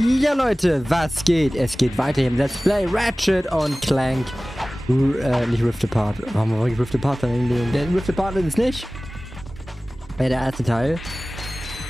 Ja Leute, was geht? Es geht weiter im Let's Play Ratchet und Clank. R äh, nicht Rift Apart. Warum war ich Rift Apart dann in Der Rift Apart ist es nicht. Ja, der erste Teil.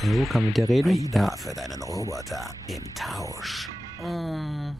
So, kann mit dir reden? Ja. für deinen Roboter im Tausch. Mm,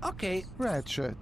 okay. Ratchet.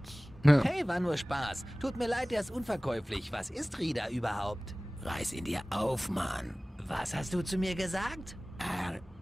Ja. Hey, war nur Spaß. Tut mir leid, der ist unverkäuflich. Was ist Rida überhaupt? Reiß ihn dir auf, Mann. Was hast du zu mir gesagt?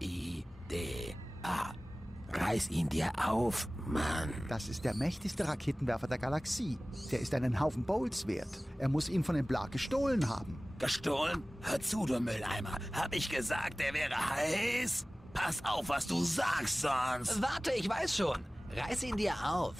R-I-D-A. Reiß ihn dir auf, Mann. Das ist der mächtigste Raketenwerfer der Galaxie. Der ist einen Haufen Bolts wert. Er muss ihn von dem Blag gestohlen haben. Gestohlen? Hör zu, du Mülleimer. Hab ich gesagt, der wäre heiß? Pass auf, was du sagst sonst. Warte, ich weiß schon. Reiß ihn dir auf.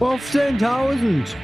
15.000!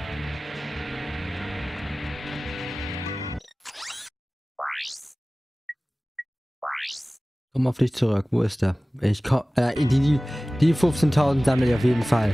Komm auf dich zurück. Wo ist der? Ich komm, äh, die, die, die 15.000 sammle ich auf jeden Fall.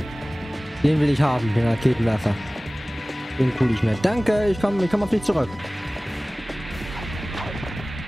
Den will ich haben, den Raketenwerfer. Den cool ich mir. Danke, ich komme ich komm auf dich zurück.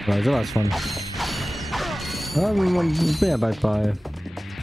War sowas von. Ja, ich bin ja bald bei,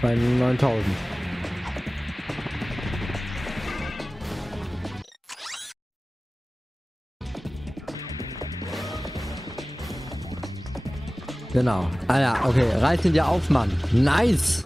bei 9.000. Genau. Ah ja, okay. Reiß ihn dir auf, Mann. Nice.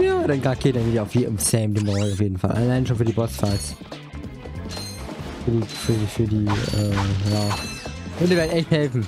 Ja, dann Rakete wieder auf jedem Same dem auf jeden Fall. Allein schon für die Bossfights. Für die, für die, für die, äh, ja. Würde mir echt helfen.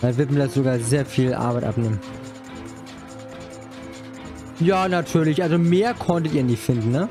Dann wird mir das sogar sehr viel Arbeit abnehmen. Ja, natürlich. Also mehr konntet ihr nicht finden, ne?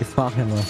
Ich frage ja nur.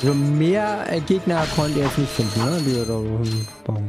Also mehr Gegner konntet ihr jetzt nicht finden, ne? Die oder Baum.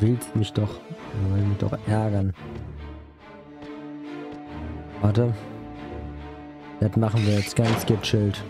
Willst mich doch, du willst mich doch ärgern. Warte. Das machen wir jetzt ganz gechillt.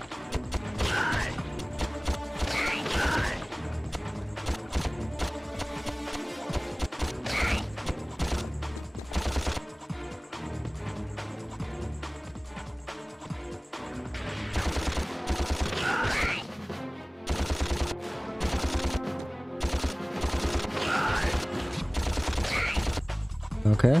Okay.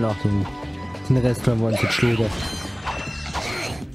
Hier noch den, den Rest von uns jetzt Schläge.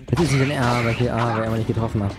Das ist nicht ein R, weil ich A, weil ich nicht getroffen habe.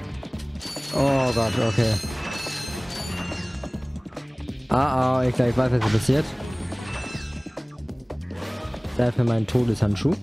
Oh Gott, okay. Ah, ah, ich gleich weiß, was passiert. Dafür meinen Todeshandschuh.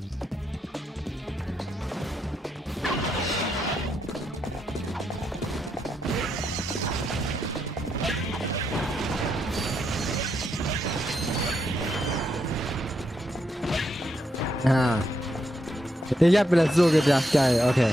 Ich hab mir das so gedacht. Geil, okay.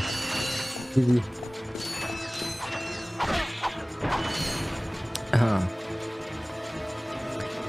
Easy. Ah.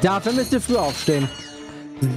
Dafür müsst ihr früh aufstehen.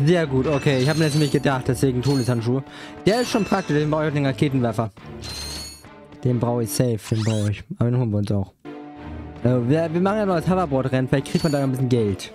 Sehr gut, okay. Ich habe mir das nämlich gedacht, deswegen Todeshandschuhe. Der ist schon praktisch, den brauche ich den Raketenwerfer. Den brauche ich safe, den brauche ich. Aber den holen wir uns auch. Äh, wir, wir machen ja noch das Hoverboard-Rennen, vielleicht kriegt man da ein bisschen Geld.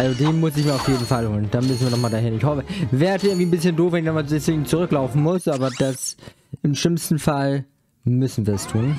Also den muss ich mir auf jeden Fall holen. Dann müssen wir nochmal dahin. Ich hoffe, wäre irgendwie ein bisschen doof, wenn ich nochmal deswegen zurücklaufen muss, aber das im schlimmsten Fall müssen wir es tun.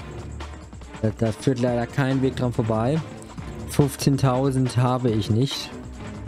Da, da führt leider kein Weg dran vorbei. 15.000 habe ich nicht.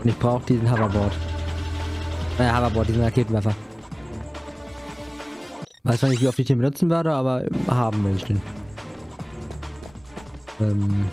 Und ich brauche diesen Hoverboard. Äh, Hoverboard, diesen Raketenwerfer. Weiß zwar nicht, wie oft ich den benutzen werde, aber haben will ich den. Ähm...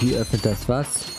Wie öffnet das was?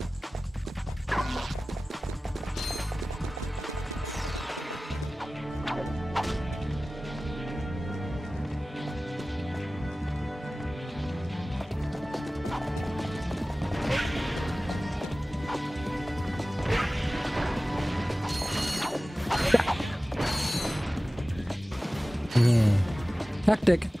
Taktik.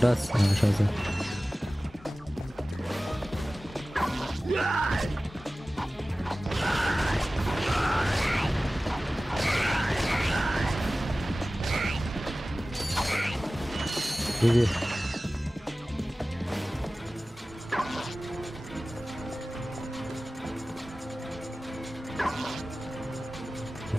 Das? Ah, scheiße.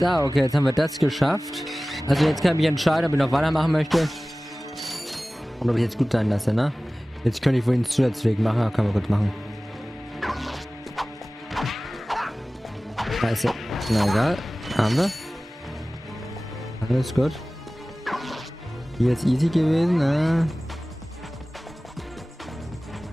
Nice. Ah, okay, jetzt haben wir das geschafft. Also jetzt kann ich mich entscheiden, ob ich noch weitermachen möchte. Oder ob ich jetzt gut sein lasse, ne? Jetzt könnte ich wohl einen Zusatzweg machen. Ja, können wir kurz machen. Scheiße. Na egal. Haben wir. Alles gut. Hier ist easy gewesen, ne?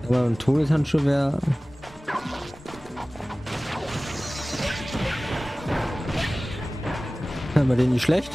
Aber ein Todeshandschuh wäre... Haben wir den nicht schlecht?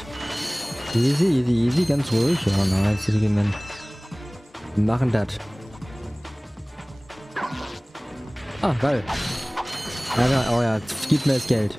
Easy, easy, easy, ganz ruhig. Ja, nice, Regiment. Wir machen das. Ah, geil. Oh ja, gib mir das Geld.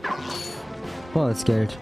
Oh, das Geld.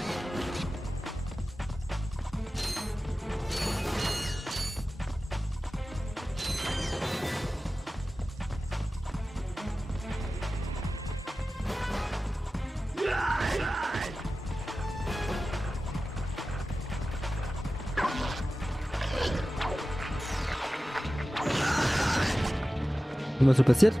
Und was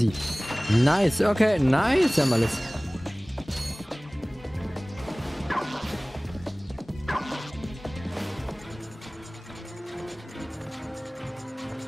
Easy. Nice, okay, nice, haben alles.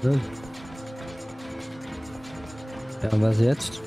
So. Ja, und was jetzt?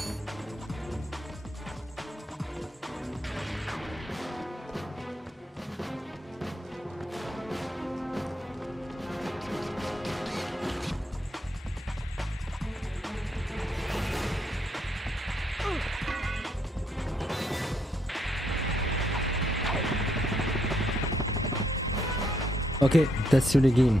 Okay, das würde gehen.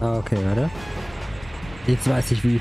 Ah, okay, warte. Jetzt weiß ich wie.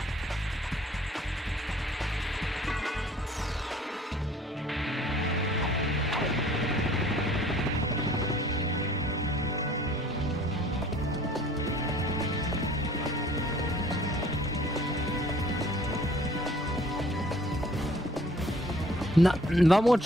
Na,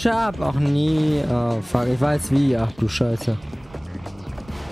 er ab? Ach nee. Oh, fuck, ich weiß wie. Ach du Scheiße.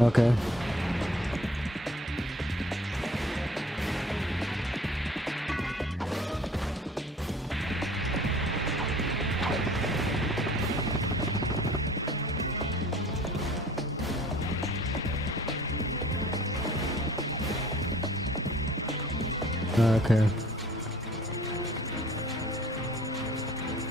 Okay.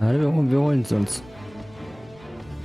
Warte, wir, holen- wir holen es uns.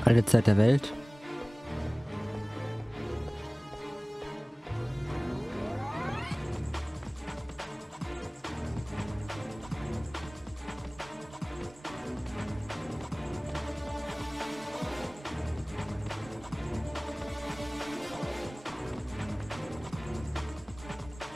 Alle Zeit der Welt.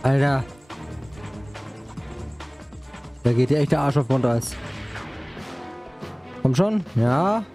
Alter. Da geht der Arsch auf Grundeis. Komm schon. Ja.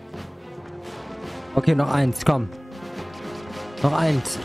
Okay, noch eins. Komm. Noch eins.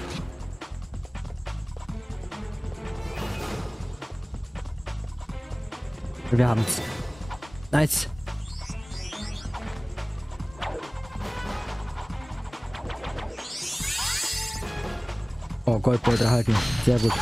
Wir haben's. Nice. Oh, Goldbeute erhalten. Sehr gut.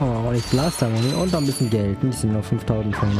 Oh, und ich Blastermuni und noch ein bisschen Geld. Ein bisschen noch 5000 von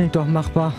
Klingt doch machbar.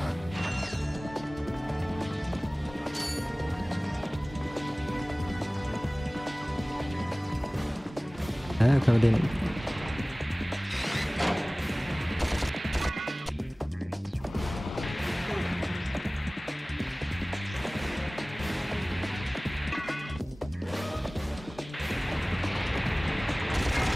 Ja.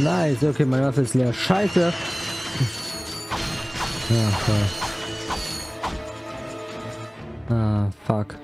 Nice, okay, meine Waffe ist leer. Scheiße. Voll. Ah, fuck.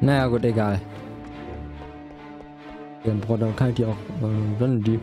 Naja, gut, egal. Den Bruder kann ich die auch. Äh, dann die.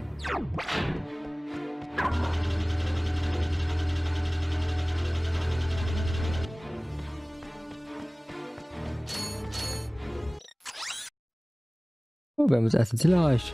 Oh, wir haben das erste Ziel erreicht.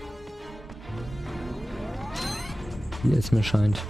Wie es mir scheint.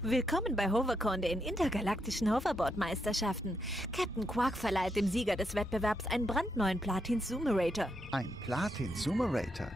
Willkommen bei Hovercon, den intergalaktischen Hoverboard-Meisterschaften. Captain Quark verleiht dem Sieger des Wettbewerbs einen brandneuen Platin Zoomerator. Ein Platin-Zoomerator.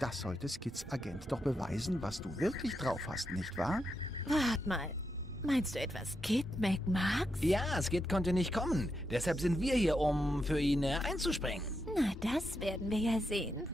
Das sollte Skids Agent doch beweisen, was du wirklich drauf hast, nicht wahr? Wart mal. Meinst du etwas Kid McMarx? Ja, Skid konnte nicht kommen. Deshalb sind wir hier, um für ihn äh, einzuspringen. Na, das werden wir ja sehen.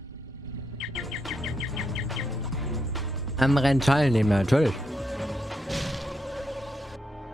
Am Rennen teilnehmen, natürlich.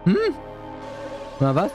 Hm? Na was?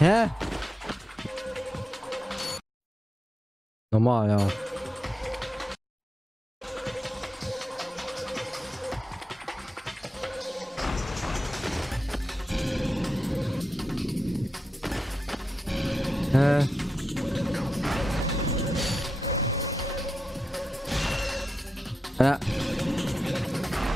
Hä? Normal, ja.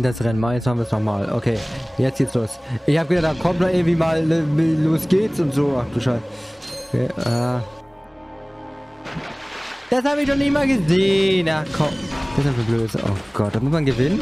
Beenden das Rennen mal. Jetzt haben wir es nochmal. Okay, jetzt geht's los. Ich habe gedacht, da kommt noch irgendwie mal, los geht's und so. Ach du Scheiße. Okay, äh. Das habe ich doch nicht mal gesehen. Ach komm. Das ist einfach blöd. Oh Gott, da muss man gewinnen.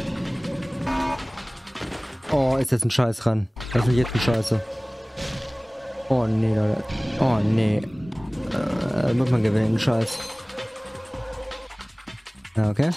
Oh, ist das ein Scheiß ran. Das ist jetzt ein Scheiße. Oh nee, Leute. Oh nee. Äh, muss man gewinnen, Scheiß. Okay.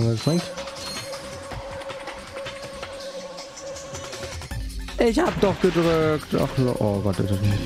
Das bringt. Ich hab doch gedrückt. Ach, oh Gott, das ist nicht.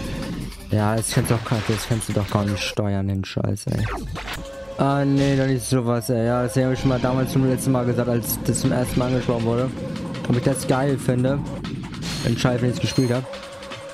Ja, das kannst du doch, das kannst du doch gar nicht steuern, den Scheiß, ey. Ah, nee, doch nicht sowas, ey. Ja, das habe ich schon mal damals zum letzten Mal gesagt, als das zum ersten Mal angesprochen wurde. Ob ich das geil finde. Wenn ich es gespielt habe.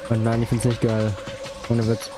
Und nein, ich finde es nicht geil. Ohne Witz.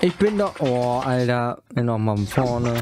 Ich bin doch... Oh, Alter. Nochmal von vorne.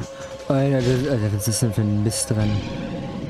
Alter, das, was ist denn für ein Mistrennen?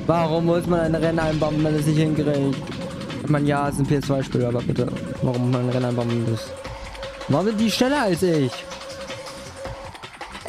Warum muss man ein Rennen einbauen, wenn das nicht hinkriegt? Ich meine, ja, es ist ein PS2-Spiel, aber bitte. Warum muss man ein Rennen einbauen, das... Warum sind die schneller als ich?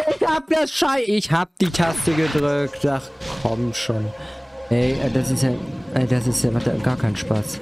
Ich hab das Schei... Ich hab die Taste gedrückt. Ach, komm schon. Ey, äh, das ist ja... Ey, das ist ja... Warte, gar kein Spaß.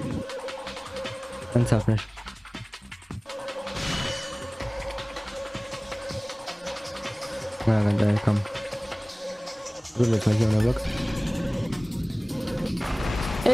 Ernsthaft nicht. Na, wenn der komm. So, jetzt mal hier in der Box.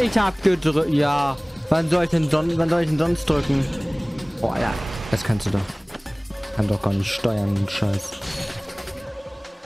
Ich hab gedrückt. Ja. Wann soll ich denn sonst, wann soll ich denn sonst drücken? Oh ja, das kannst du doch. Kann doch gar nicht steuern, Scheiß.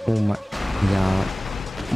Oh mein. Ja.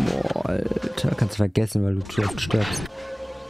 Boah, Alter. Kannst du vergessen, weil du zu oft stirbst.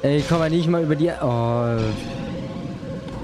Ey, komm mal nicht mal über die. Oh.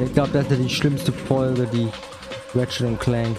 Ich glaube, das ist die schlimmste Folge, die Ratchet Clank.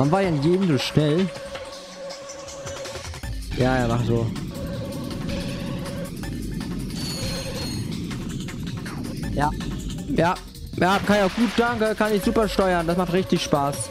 Man war ja in jedem so schnell. Ja, ja, mach so. Ja. Ja. Ja, kann ja gut, danke. Kann ich super steuern. Das macht richtig Spaß.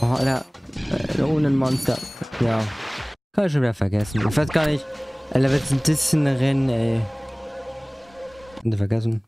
Oh, Alter. Äh, ohne Monster. Ja. Kann ich schon wieder vergessen. Ich weiß gar nicht. Alter, wird ein bisschen Rennen, ey. Vergessen.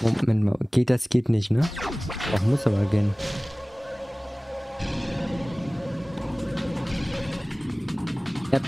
Moment mal. Geht das? Geht nicht, ne? Auch muss aber gehen. Ja.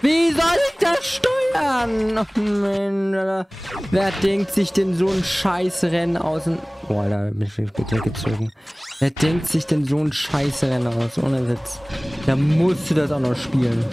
Wie soll ich das steuern? Oh, Mann. Wer denkt sich denn so ein Scheißrennen aus? Boah, da bin ich weggezogen. Wer denkt sich denn so ein Scheißrennen aus? Ohne Witz. Da musst du das auch noch spielen.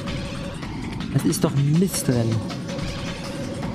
Das ist doch Mistrennen.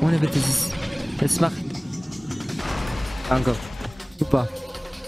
Ohne Witz, das ist... Das macht... Danke. Super.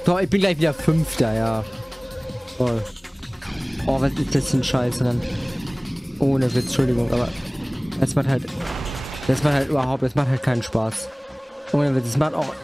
Doch, ich bin gleich wieder Fünfter, ja. Toll. Oh, was ist das für ein Scheißrennen? Ohne Witz, Entschuldigung, aber... Das macht halt... Das macht halt überhaupt... Das macht halt keinen Spaß. Ohne Witz, es macht auch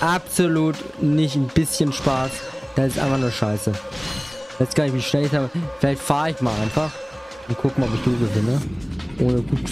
absolut nicht ein bisschen Spaß. Das ist einfach nur scheiße. Jetzt gar nicht, wie schnell ich habe. Vielleicht fahre ich mal einfach und gucken, ob ich du gewinne. Ohne gut.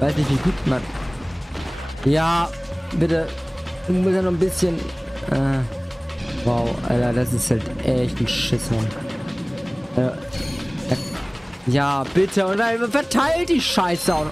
Weiß nicht, wie gut man. Ja, bitte. Du musst ja noch ein bisschen. Äh, wow, Alter, das ist halt echt ein Schiss, Mann. Äh, ja, bitte. Und dann verteilt die Scheiße auch.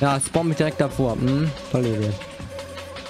Ja, spawn mich direkt davor. Hm, tolle Idee.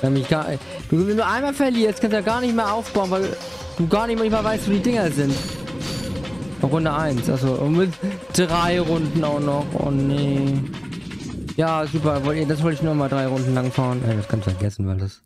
Wenn, mich gar, du, wenn du einmal verlierst, kannst du ja gar nicht mehr aufbauen, weil du gar nicht mehr weißt, wo die Dinger sind. Runde 1, also mit drei Runden auch noch. Oh nee. Ja, super. Das wollte ich nur mal drei Runden lang fahren. Ja, das kannst du vergessen, weil das.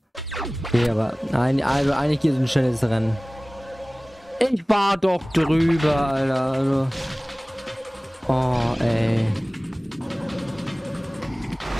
Okay, aber nein, also eigentlich geht es ein schnelles Rennen. Ich war doch drüber, Alter. Also. Oh, ey.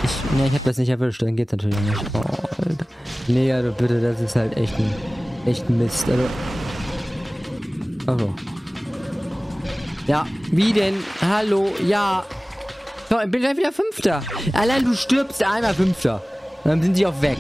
Ich, ne, ich habe das nicht erwischt, dann geht's natürlich nicht. Oh, Alter. Nee, also bitte, das ist halt echt ein, echt ein Mist. Also. Also. Ja, wie denn? Hallo, ja. So, ich bin gleich wieder Fünfter. Allein du stirbst einmal Fünfter. Dann sind die auch weg.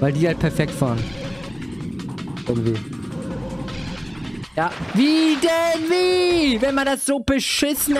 Weil die halt perfekt fahren. Irgendwie. Ja, wie denn wie? Wenn man das so beschissen...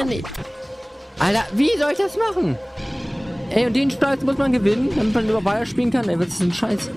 Alter, wie soll ich das machen? Ey, und den Stolz muss man gewinnen, damit man über weiter spielen kann. Ey, was ist denn Scheiß?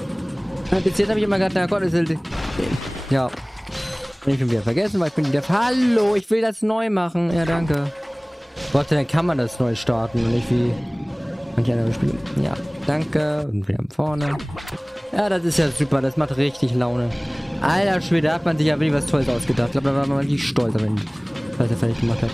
Bis jetzt habe ich immer gedacht, na Gott, ist halt... Ja. Bin ich schon wieder vergessen, weil ich bin wieder... Hallo, ich will das neu machen. Ja, danke. Gott sei Dank kann man das neu starten und nicht wie manche andere Spiele. Ja, danke. Und wieder vorne. Ja, das ist ja super. Das macht richtig Laune. Alter Schwede, da hat man sich ja wirklich was Tolles ausgedacht. Ich glaube, da war man wirklich stolz, wenn was er fertig gemacht hat.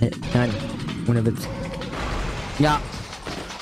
Hey, nein, ohne Witz. Ja,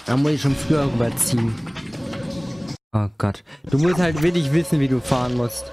da muss ich schon früher rüberziehen. Oh Gott. Du musst halt wirklich wissen, wie du fahren musst.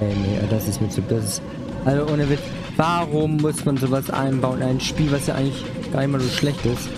Nee, nee, das ist mir zu... Das ist... Also ohne Witz. Warum muss man sowas einbauen? Ein Spiel, was ja eigentlich gar nicht mal so schlecht ist.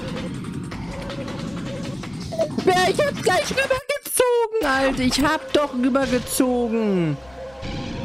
Ich hab gleich rübergezogen, Alter. Ich hab doch rübergezogen.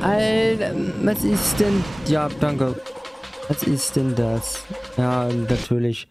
Alter, was ist denn... Ja, danke. Was ist denn das? Ja, natürlich.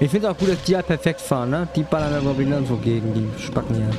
Ich finde auch gut, dass die halt perfekt fahren, ne? Die ballern aber wieder so gegen, die Spacken hier.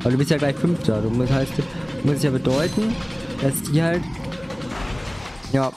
Aber du bist ja gleich Fünfter. Du musst heißt, muss ja bedeuten, dass die halt. Ja.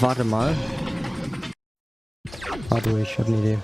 Warte mal. Warte, ich habe eine Idee.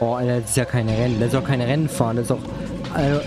Oh, Alter, das ist ja keine Rennen. Das ist auch keine Rennen fahren. Das ist auch. Also.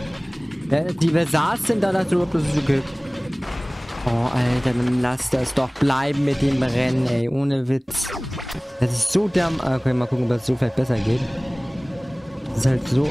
Die, saß denn da, dass du das ist okay? Oh, Alter, dann lass das doch bleiben mit dem Rennen, ey. Ohne Witz. Das ist so dumm. Ah, okay, mal gucken, ob das so vielleicht besser geht. Das ist halt so...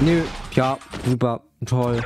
Nö. Ja, super. Toll.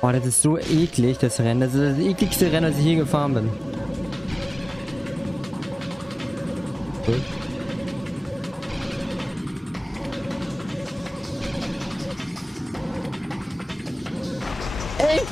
Oh, das ist so eklig, das Rennen. Das ist das ekligste Rennen, das ich je gefahren bin.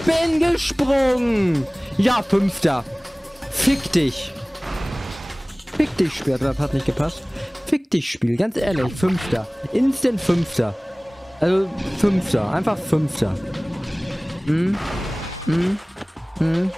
Bin gesprungen. Ja, Fünfter. Fick dich. Fick dich, Spiel. Hat nicht gepasst. Fick dich, Spiel. Ganz ehrlich, Fünfter. Instant Fünfter. Also, Fünfter. Einfach Fünfter. Hm? Hm? Hm?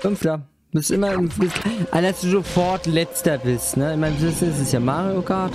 Fünfter. Du bist immer im... Bist, dass du sofort Letzter bist, ne? Ich meine, das ist, ist ja Mario Kart.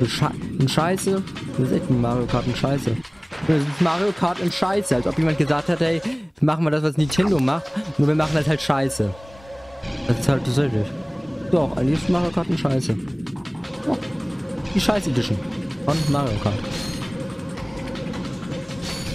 Ein Scheiße. Das ist echt ein Mario Kart ein Scheiße. Mario Kart in Scheiße. Als ob jemand gesagt hat, hey, machen wir das, was Nintendo macht, nur wir machen das halt Scheiße. Das ist halt tatsächlich. Doch, eigentlich ist Mario Kart in Scheiße. Oh, die Scheiß Edition von Mario Kart.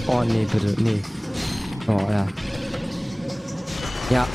Oh nee, bitte, nee. Oh ja. Ja,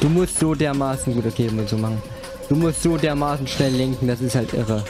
du musst so dermaßen gut, okay, muss so machen. Du musst so dermaßen schnell lenken, das ist halt irre.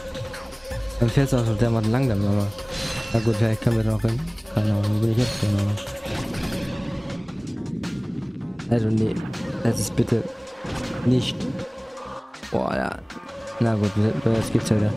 Dann fährst du auch so dermaßen langsam, aber. Na gut, vielleicht können wir noch hin. Keine Ahnung, wo bin ich jetzt? Keine. Also, nee. Das ist bitte nicht. Boah, ja. Na gut, das gibt's ja wieder.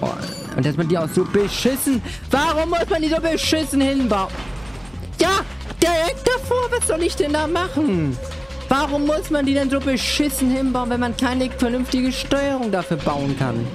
Boah. Und dass man die auch so beschissen. Warum muss man die so beschissen hinbauen? Ja, direkt davor, was soll ich denn da machen? Warum muss man die denn so beschissen hinbauen, wenn man keine vernünftige Steuerung dafür bauen kann?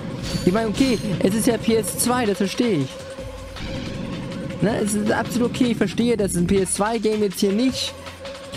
Ich meine, okay, es ist ja PS2, das verstehe ich. Ne, es ist absolut okay, ich verstehe, dass ein PS2-Game jetzt hier nicht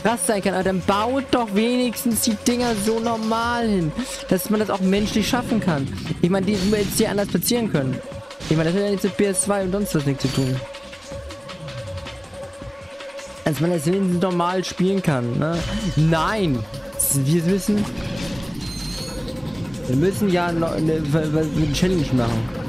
krass sein kann, aber dann baut doch wenigstens die Dinger so normal hin, dass man das auch menschlich schaffen kann. Ich meine, die jetzt hier anders platzieren können. Ich meine, das hat ja nichts mit PS2 und sonst was nichts zu tun. Als man das wenigstens normal spielen kann, ne? Nein! Wir wissen, wir müssen ja eine, eine, eine Challenge machen.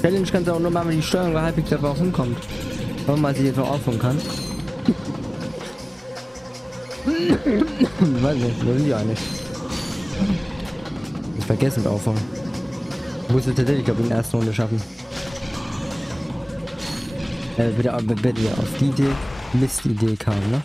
Challenge kannst du auch nur machen, wenn die Steuerung halbwegs auch hinkommt. Warum man sich jetzt auch aufhören kann. Weiß nicht, wo sind die eigentlich? Ich vergessen aufhören. Ich musste tatsächlich, glaube ich, in der ersten Runde schaffen. Äh, bitte, bitte auf die Idee, Mist-Idee kam, ne?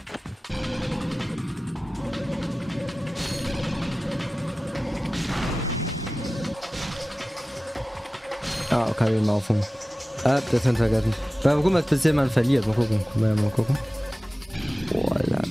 Ah, okay, mal aufhören. Ah, das wir vergessen. Mal gucken, was bisher man verliert. Mal gucken. Mal, mal gucken. Boah, Alter.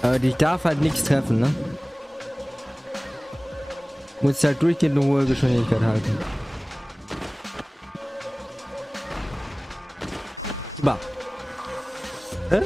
Aber ich darf halt nichts treffen, ne? Muss halt durchgehend eine hohe Geschwindigkeit halten. Bah. Hä?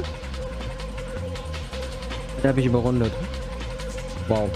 Da habe ich überrundet. Wow.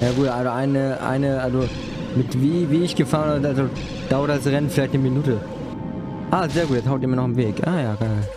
Ja gut, also eine, eine, also mit wie, wie ich gefahren habe, also dauert das Rennen vielleicht eine Minute. Ah, sehr gut, jetzt haut ihr mir noch einen Weg. Ah ja, geil.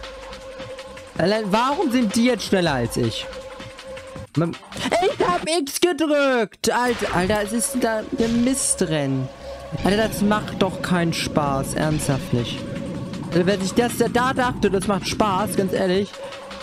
Allein, warum sind die jetzt schneller als ich? Ich hab X gedrückt! Alter, Alter, es ist da ein Mistrennen. Alter, das macht doch keinen Spaß. Ernsthaft nicht. Also, wer sich das der da dachte, das macht Spaß, ganz ehrlich,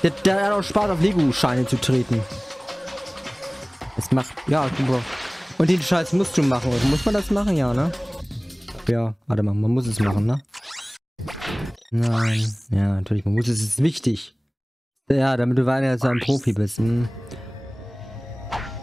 der, der hat auch Spaß, auf Lego-Scheine zu treten. Es macht, ja, super. Und den Scheiß musst du machen. Also muss man das machen? Ja, ne? Ja, warte mal, man muss es machen, ne? Nein. Ja, natürlich, man muss es. Es ist wichtig. Ja, damit du weiter so ein Profi bist. Hm.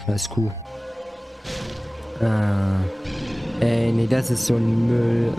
Scheiß Kuh. Ah. Ey, nee, das ist so ein Müll.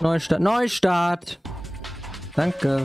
Neustart. Neustart. Danke.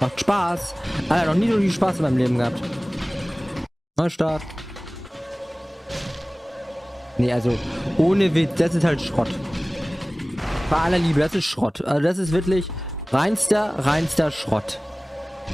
Macht Spaß. Alter, noch nie so viel Spaß in meinem Leben gehabt. Neustart. Nee, also ohne Witz, das ist halt Schrott. Bei aller Liebe, das ist Schrott. Also das ist wirklich reinster, reinster Schrott.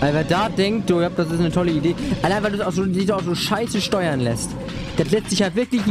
Weil wer da denkt, du, das ist eine tolle Idee. Allein weil du auch so, dich auch so scheiße steuern lässt. Das lässt sich halt wirklich...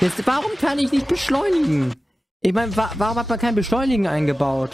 Das, warum kann ich nicht beschleunigen? Ich meine, wa warum hat man kein Beschleunigen eingebaut?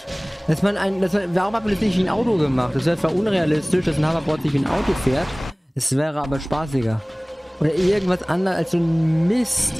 Dass man ein, dass man, warum hat man das nicht wie ein Auto gemacht? Das wäre zwar unrealistisch, dass ein Hoverboard sich wie ein Auto fährt. Es wäre aber spaßiger. Oder irgendwas anderes als so ein Mist.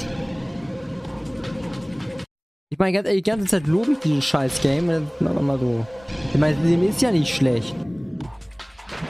Ich meine, ganz ehrlich, die ganze Zeit lobe ich dieses scheiß Game. Machen wir mal so. Ich meine, dem ist ja nicht schlecht.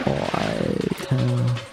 Oh, Alter.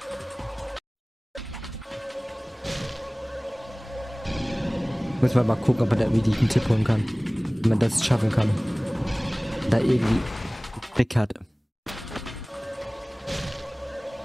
Muss man mal gucken, ob man da irgendwie einen Tipp holen kann. Wenn man das schaffen kann. Da irgendwie Trick hat.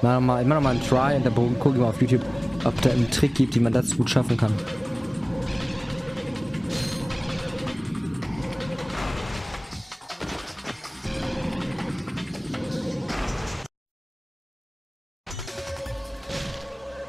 mal, ich mach noch mal einen Try und dann gucke ich mal auf YouTube, ob da einen Trick gibt, wie man das gut schaffen kann.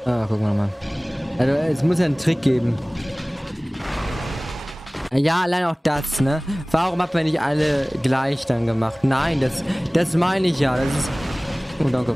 Ah, gucken wir mal. Also, es muss ja einen Trick geben. Ja, allein auch das, ne? Warum hat man nicht alle gleich dann gemacht? Nein, das, das meine ich ja. Das ist... Oh, danke.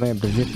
Naja, das wird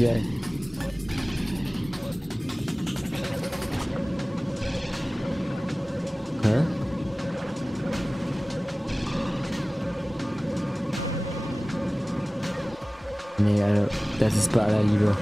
bei aller Liebe.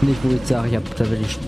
Nicht, wo ich sage, ich hab da will ich...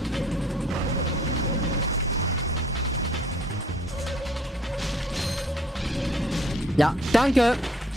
Ja, danke!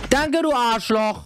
Danke, du Arschloch!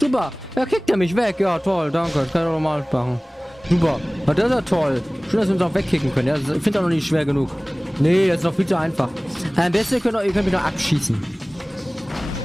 Super! Ja, kickt er mich weg. Ja, toll, danke. Das kann ich normal machen. Super. Ja, das ist ja toll. Schön, dass wir uns auch wegkicken können. Ja, ich finde auch noch nicht schwer genug. Nee, das ist noch viel zu einfach. Am besten könnt ihr, ihr könnt mich noch abschießen.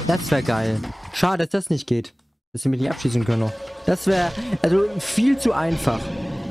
Das wäre geil. Schade, dass das nicht geht. Dass sie mich nicht abschießen können noch. Das wäre, also viel zu einfach.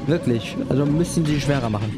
Wirklich. Also müssen sie schwerer machen.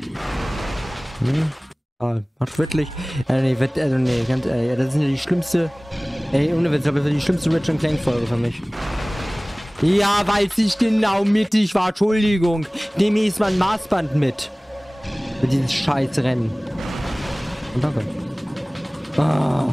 Hm. Ah, macht wirklich. Äh, nee, also nee, ganz ehrlich, das sind ja die schlimmste. Ey, ohne Witz, das ist die schlimmste Rich Clank Folge für mich. Ja, weil es nicht genau mittig war. Entschuldigung. Nehme ich mal ein Maßband mit. Für dieses scheiß Rennen. Und danke. Ah.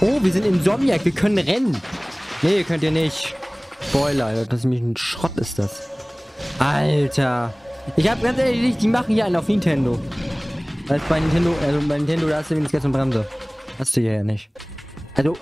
Oh, wir sind in Somniac. Wir können rennen. Nee, könnt ihr nicht. Spoiler. Das ist nämlich ein Schrott ist das. Alter. Ich hab ganz ehrlich, die machen hier einen auf Nintendo. Weil bei Nintendo, also bei Nintendo, da hast du wenigstens jetzt eine Bremse. Hast du hier ja nicht. Also,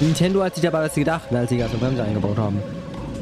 Nintendo hat sich dabei was gedacht, als sie Gas und Bremse eingebaut haben.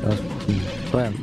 Das, hm, steuern.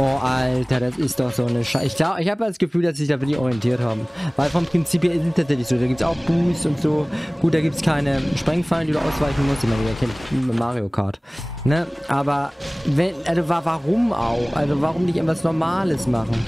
Oh, Alter, das ist doch so eine Scheiße. Ich glaube, ich habe das Gefühl, dass sich da wirklich orientiert haben. Weil vom Prinzip her ist es tatsächlich so. Da gibt es auch Boost und so. Gut, da gibt es keine Sprengfallen, die du ausweichen musst. Ich meine, ihr kennt Mario Kart. Ne? Aber, wenn, also warum auch? Also, warum nicht etwas Normales machen?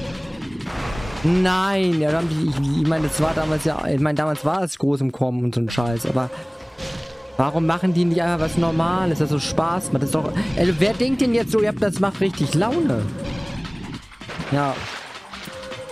Nein, ja, ich, ich, ich meine, das war damals ja, ich meine, damals war es groß im Kommen und so ein Scheiß, aber Warum machen die nicht einfach was Normales, das so Spaß macht? Das ist doch. Also wer denkt denn jetzt so, ja, das macht richtig Laune? Ja.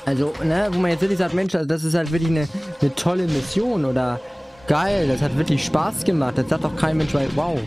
Also, ne, wo man jetzt wirklich sagt, Mensch, also das ist halt wirklich eine, eine tolle Mission oder geil, das hat wirklich Spaß gemacht. Das sagt doch kein Mensch, weil, wow.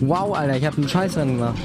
Wow, Alter, ich habe einen Scheißrennen gemacht.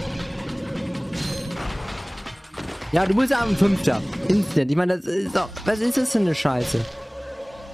Ja, du bist am Fünfter. Instant. Ich meine, das ist doch. Was ist das für eine Scheiße?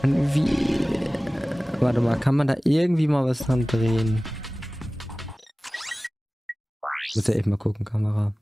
Und wie. Warte mal, kann man da irgendwie mal was dran drehen? Muss ja echt mal gucken, Kamera.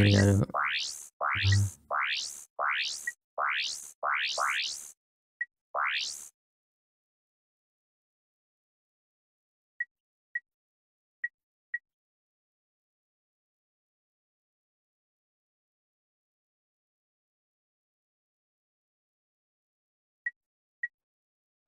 Also.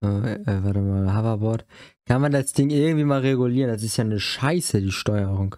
Äh, äh, warte mal, Hoverboard. Kann man das Ding irgendwie mal regulieren? Das ist ja eine Scheiße, die Steuerung.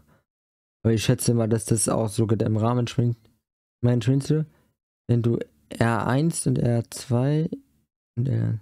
Aber ich schätze mal, dass das auch sogar im Rahmen schwingt. Mein schwingst du? Wenn du R1 und R2 und R.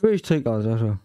Ich Trick aus, Sascha.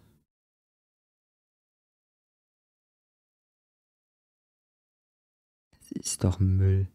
Das ist doch Müll.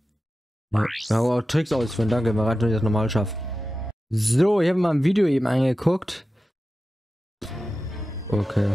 Ja, oh, Tricks ausführen, danke, man hat, das normal schaffe. So, ich habe mal ein Video eben angeguckt. Okay.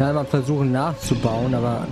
Kann mal versuchen nachzubauen, aber...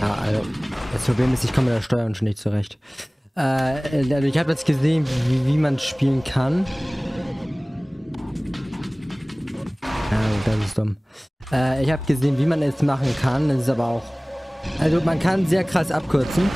Ja, also... Das Problem ist, ich komme mit der Steuerung schon nicht zurecht. Äh, also ich habe jetzt gesehen, wie, wie man spielen kann. Ja, das ist dumm. Äh, ich habe gesehen, wie man es machen kann. Das ist aber auch... Also man kann sehr krass abkürzen.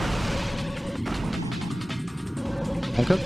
Danke.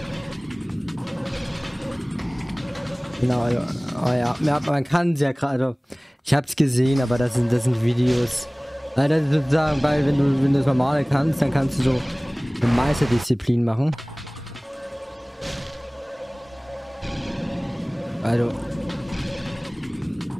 Genau, also, oh ja, ja, man kann sehr krass... Also, ich es gesehen, aber das sind, das sind Videos... Äh, das ist sozusagen, weil wenn du, wenn du das normale kannst, dann kannst du so eine Meisterdisziplin machen. Also.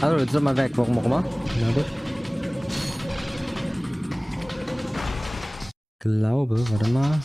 Also, jetzt sind wir weg, warum auch immer. Gut. Glaube, warte mal.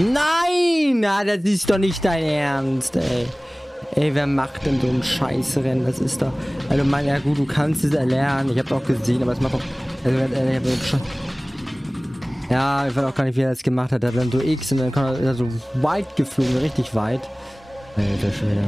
Nein! Na, das ist doch nicht dein Ernst, ey. Ey, wer macht denn so ein Scheißrennen? Das ist doch... Also, mein, ja gut, du kannst es erlernen. Ich hab's auch gesehen, aber es macht doch... Also. Ja, ich weiß auch gar nicht, wie er das gemacht hat. Er hat dann so X und dann kann er so weit geflogen, richtig weit. Alter Schwede.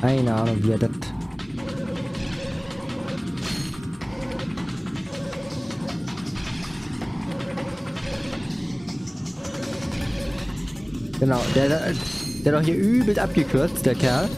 Keine Ahnung, wie er das... Genau, der, der, doch hier übel abgekürzt, der Kerl.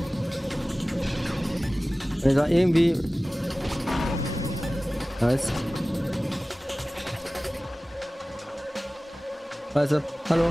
Und der war irgendwie... Nice. Also, hallo.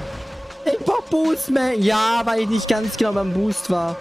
Ich brauch Boost, man. Ja, weil ich nicht ganz genau beim Boost war.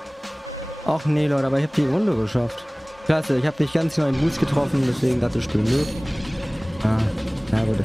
Ach nee, Leute, aber ich habe die Runde geschafft. Klasse, ich habe nicht ganz genau den Boost getroffen, deswegen gerade Stunde. Ah, na gut.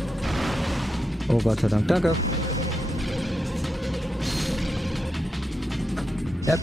Oh Gott sei Dank, danke. Yep.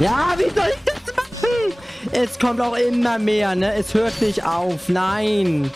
Ja, wie soll ich das machen? Es kommt auch immer mehr, ne? Es hört nicht auf. Nein.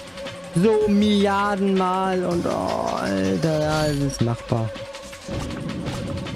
So Milliardenmal und oh, Alter, ja, es ist machbar.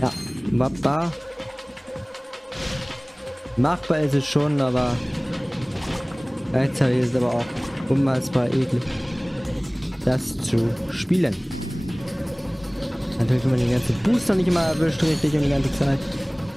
Ja, machbar. Machbar ist es schon, aber gleichzeitig ist es aber auch unmaßbar eklig, das zu spielen. Natürlich, wenn man den ganzen Booster nicht immer erwischt, richtig und die ganze Zeit.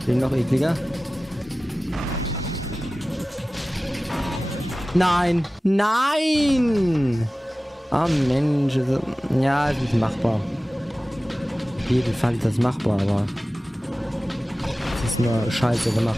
Den noch ekliger. Nein! Nein! Oh Mensch. Ja, es ist machbar. Auf jeden Fall ist das machbar, aber es ist nur scheiße gemacht.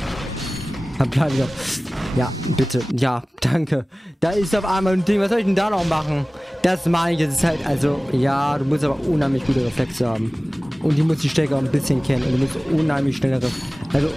Dann bleibe ich auch. Ja, bitte. Ja, danke. Da ist auf einmal ein Ding. Was soll ich denn da noch machen? Das meine ich. Ist halt, also, ja, du musst aber unheimlich gute Reflexe haben. Und die muss die Stärke auch ein bisschen kennen. Und du musst unheimlich schnellere. Also,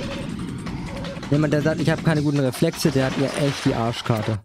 jemand, der sagt, ich habe keine guten Reflexe, der hat mir echt die Arschkarte.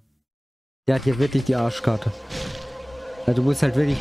Der hat hier wirklich die Arschkarte. Also du musst halt wirklich...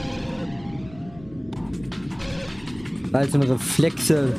Weil so eine Reflexe...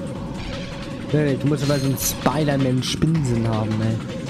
Du musst aber so einen Spider-Man-Spinsen haben, ey.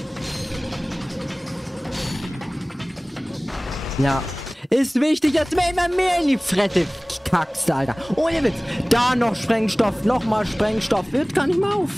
Ja. Ist wichtig, dass du immer mehr in die Fresse kackst, Alter. Ohne Witz. Da noch Sprengstoff, nochmal Sprengstoff. Wird gar nicht mehr auf.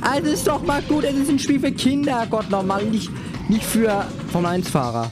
Also ist doch mal gut, es ist ein Spiel für Kinder, Gott nochmal. Nicht, nicht für Formel 1-Fahrer.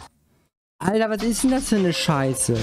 Alter, was ist denn das für eine Scheiße?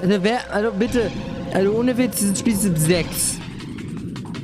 Also wer, also bitte, also ohne Witz, dieses Spiel ist ab 6.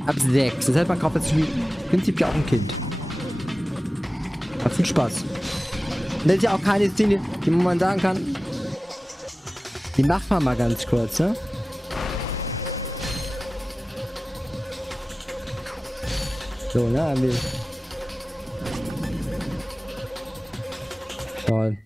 Ab 6. Das heißt, man kauft das Spiel prinzipiell auch ein Kind. Hat viel Spaß. Das ist ja auch keine Szene, die man sagen kann. Die macht man mal ganz kurz, ne? So, ne? Toll.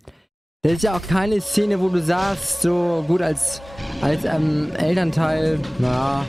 Das ist ja auch keine Szene, wo du sagst, so gut als, als ähm, Elternteil, na,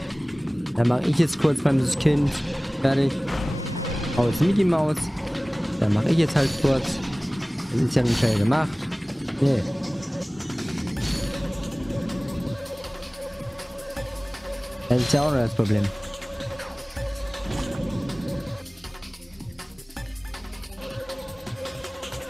dann mache ich jetzt kurz beim Kind fertig. Aus Mickey Maus. Dann mache ich jetzt halt kurz. Das ist ja nicht schnell gemacht. Nee. Das ist ja auch noch das Problem.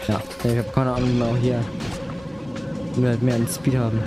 Ja, ich habe keine Ahnung, wie man auch hier wir halt mehr an Speed haben.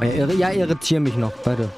Oh ja, ja, irritiere mich noch, beide.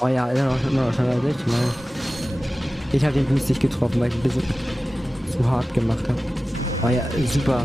Oh ja, er immer noch schneller als ich. Nein. Ich habe den Boost nicht getroffen, weil ich ein bisschen zu hart gemacht habe. Oh ja, super.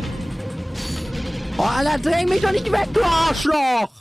Oh, Alter, dräng mich doch nicht weg, du Arschloch!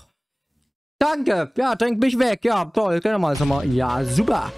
Danke. Ja, trink mich weg. Ja, toll. Können wir mal. Ja, super.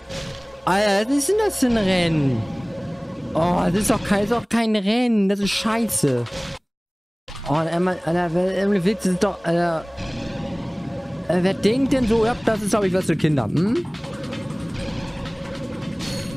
Alter, was ist denn das für ein Rennen? Oh, das ist doch kein, ist doch kein Rennen. Das ist scheiße. Oh, Alter, wer Witz ist doch, Alter. Äh, wer denkt denn so, ja, das ist, glaube ich, was für Kinder, hm?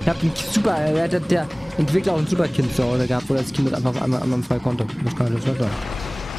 Ich hab einen super, äh, der, der Entwickler auch ein Superkind zu Hause gehabt, wo das Kind einfach einmal, einmal frei konnte. Das kann das nicht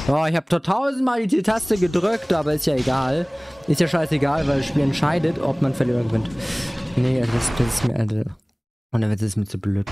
Oh, ich habe tausendmal die Taste gedrückt, aber ist ja egal. Ist ja scheißegal, weil das Spiel entscheidet, ob man verliert oder gewinnt. Nee, das, das ist mir, Alter. Und dann wird es mir zu blöd.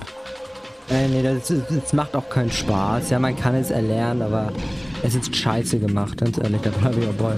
Äh, nee, das, das, macht auch keinen Spaß. Ja, man kann es erlernen, aber es ist scheiße gemacht, ganz ehrlich, da bleibe ich dabei.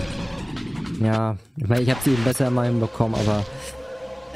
Ja, ich meine, ich habe sie eben besser mal hinbekommen, aber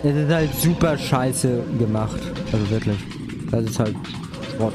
es ist halt super scheiße gemacht. Also wirklich. Das ist halt Schrott.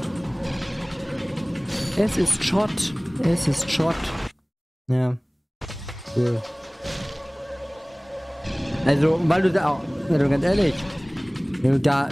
Es ist Schrott. Es ist Schrott. Ja. Cool. Also, weil du da auch, also ganz ehrlich, wenn du da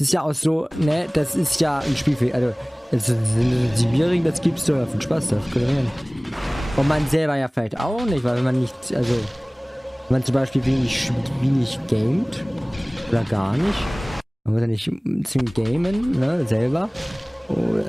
es ist ja auch so, ne, das ist ja ein Spiel für, also, das ist ein Sibirien, das gibst du ja von Spaß, das Und man selber ja vielleicht auch nicht, weil wenn man nicht, also, wenn man zum Beispiel wenig, wenig gamet, oder gar nicht, man muss ja nicht zum Gamen, ne, selber,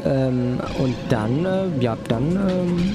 ähm, und dann, äh, ja, dann, ähm,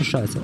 scheiße.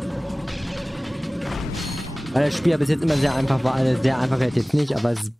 Weil das Spiel bis jetzt immer sehr einfach war, also sehr einfach jetzt nicht, aber es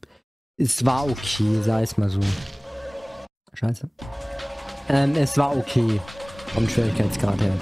es war okay, sei es mal so. Scheiße. Ähm, es war okay. Vom Schwierigkeitsgrad her.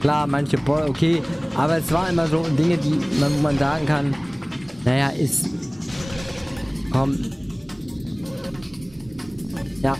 Klar, manche Boy, okay. Aber es war immer so Dinge, die man, wo man sagen kann, naja, ist. Komm. Ja.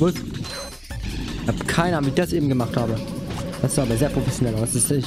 Muss. Ich hab keine Ahnung, wie ich das eben gemacht habe. Das ist aber sehr professionell. Was ist das?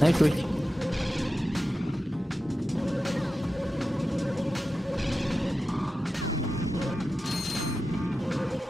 Nein, durch.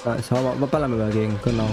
Da ist aber, aber ballern wir dagegen, genau.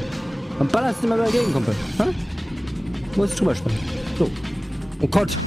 Dann ballerst immer dagegen, Kumpel. Hä? Muss drüber springen. So. Oh Gott.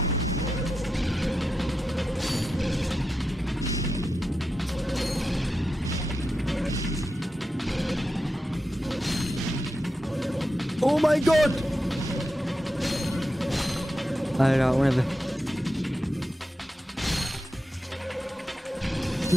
Alter, ohne.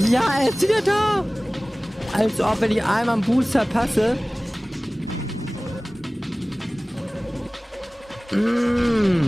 Ja, er ist wieder da! Als ob, wenn ich einmal einen Booster passe. Mmh.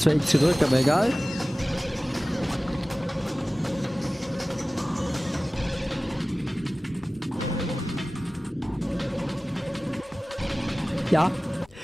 Zwar X gedrückt, aber egal. Ja.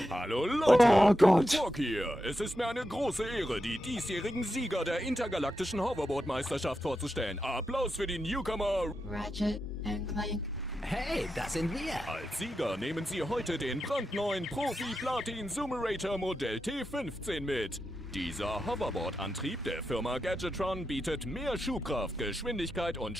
Hallo Leute, oh Gott. hier. Es ist mir eine große Ehre, die diesjährigen Sieger der intergalaktischen Hoverboard-Meisterschaft vorzustellen. Applaus für die Newcomer Ratchet and Clank. Hey, das sind wir. Als Sieger nehmen Sie heute den brandneuen Profi Platin Zoomerator Modell T15 mit. Dieser Hoverboard-Antrieb der Firma Gadgetron bietet mehr Schubkraft, Geschwindigkeit und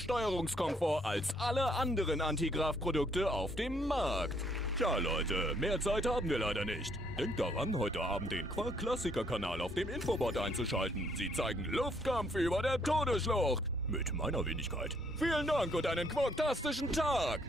Steuerungskomfort als alle anderen Antigraf-Produkte auf dem Markt. Tja, Leute, mehr Zeit haben wir leider nicht. Denkt daran, heute Abend den Quark-Klassiker-Kanal auf dem Infobot einzuschalten. Sie zeigen Luftkampf über der Todesschlucht. Mit meiner Wenigkeit. Vielen Dank und einen quarktastischen Tag!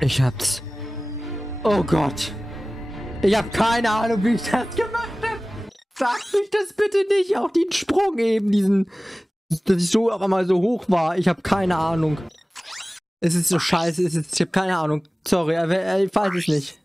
Ich hab's. Oh Gott. Ich hab keine Ahnung, wie ich das gemacht habe. Sag mich das bitte nicht. Auch den Sprung eben, diesen. Dass ich so auf einmal so hoch war. Ich hab keine Ahnung. Es ist so scheiße. Es ist, ich hab keine Ahnung. Sorry, aber ich weiß es nicht.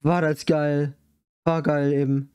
War das geil. War geil eben.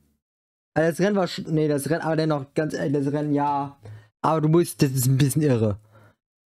Das Rennen war. Nee, das Rennen, aber dennoch, ganz ehrlich, das Rennen ja. Aber du musst, das ist ein bisschen irre.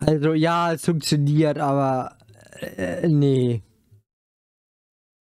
Also ja, es funktioniert, aber äh, nee.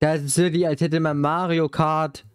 Das ist wirklich, als hätte man Mario Kart.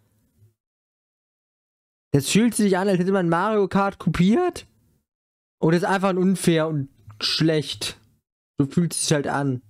Das fühlt sich an, als hätte man Mario Kart kopiert. Oder ist einfach unfair und schlecht. So fühlt es sich halt an.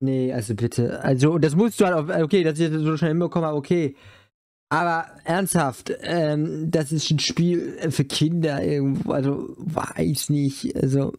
Nee, also bitte. Also, das musst du halt auf. Okay, dass ich das so schnell hinbekomme, okay. Aber ernsthaft, ähm, das ist ein Spiel für Kinder irgendwo, also weiß nicht, also.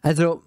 Also,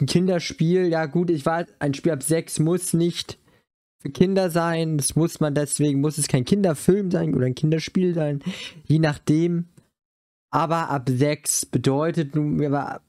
ein Kinderspiel, ja gut, ich weiß, ein Spiel ab 6 muss nicht für Kinder sein, das muss man deswegen, muss es kein Kinderfilm sein oder ein Kinderspiel sein, je nachdem. Aber ab 6 bedeutet nun, aber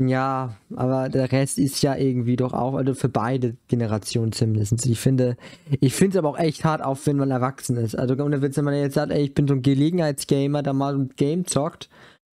ja, aber der Rest ist ja irgendwie doch auch, also für beide Generationen zumindest. Ich finde, ich finde es aber auch echt hart auf, wenn man erwachsen ist. Also ohne wenn man jetzt sagt, ey, ich bin so ein Gelegenheitsgamer, da mal ein Game zockt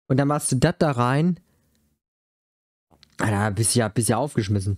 und dann machst du das da rein, da bist du ja, bist ja aufgeschmissen.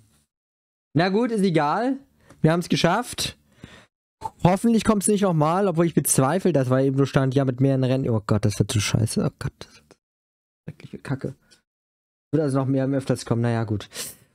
Na gut, ist egal. Wir haben es geschafft. Hoffentlich kommt es nicht nochmal, obwohl ich bezweifle, das war eben so stand, ja, mit mehreren Rennen. Oh Gott, das wird zu scheiße. Oh Gott, das wird schreckliche Kacke. Wird also noch mehr öfters kommen. Naja, gut.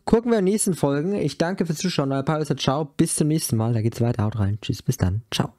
Gucken wir in den nächsten Folgen. Ich danke fürs Zuschauen. Euer Paulus, ciao. Bis zum nächsten Mal. Da geht's weiter. Haut rein. Tschüss. Bis dann. Ciao.